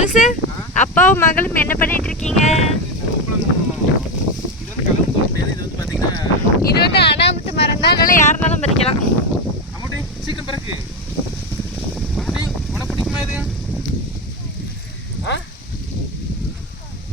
புதுசு அப்பாவும் மகளும் என்ன பண்ணிட்டு இருக்கீங்க? இது வந்து கிளம்பு முடியாது இது வந்து பார்த்தீங்கன்னா இது வந்து அனாமத்து மரம் தான். அதனால யாருனாலும் பறிக்கலாம் அம்மாட்டி சீக்கிரம் பிறகு. உனக்கு பிடிக்குமா இது? ஆ?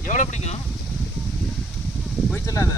எவ்வளோ பிடிக்கும்? போய் சொல்லாத.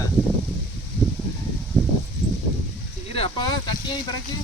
இரு அப்பா தட்டியா பிறகு.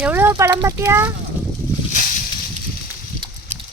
எவ்வளோ பழம் பார்த்தியா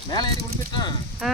மேலே ஏறி விழுந்துட்டான் ஆ.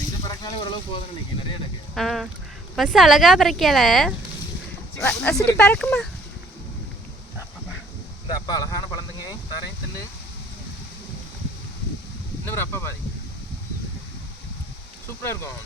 இது பிறகுனாலே ஓரளவு போதும் நினைக்கிறேன் நிறைய எனக்கு ஆ. பஸ் அழகா பறிக்கல. வசதி பறக்குமா? இந்த அப்பா அழகான பழந்துங்க. தரேன் தின்னு. இன்னொரு அப்பா பாதி. சூப்பரா இருக்கும்.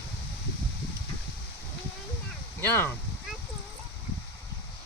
ஏன்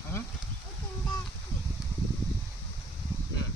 ம்? ம்.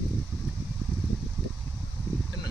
தின்னு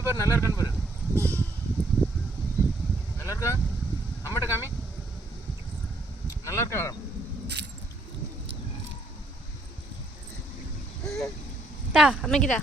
தின்னு பாரு நல்லா இருக்கான்னு பாரு. நல்லா இருக்கா? அம்மாட்ட காமி. நல்லா இருக்கா? தா அம்மைக்குதா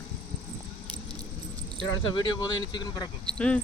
சரி அனிஷா வீடியோ போதும் இனி சீக்கிரம் பிறக்கும். ம்.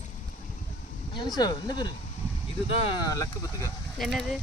அனிஷா என்ன பேரு இதுதான் லக்கு பத்துக்க. என்னது?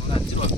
ஒரு அஞ்சு ரூபா.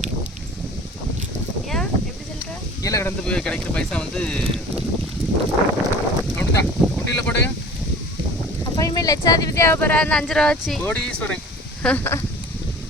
ஏன்? எப்படி சொல்ற? கீழே கிடந்து போய் கிடைக்கிற பைசா வந்து அப்பா இனிமேல் லட்சாதிபதி ஆக போறா அந்த அஞ்சு ரூபா வச்சு கோடீஸ்வரன்.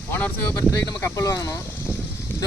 போன வருஷம் பர்த்டேக்கு நம்ம கப்பல் வாங்கினோம். இந்த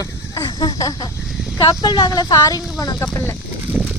கப்பல் வாங்கல ஃபாரினுக்கு போனோம் கப்பல்ல.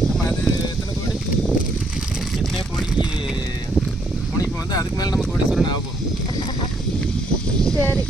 நம்ம அது எத்தனை கோடி? எத்தனையோ கோடிக்கு போன இப்போ வந்து அதுக்கு மேலே நம்ம கோடீஸ்வரன் ஆகும் சரி.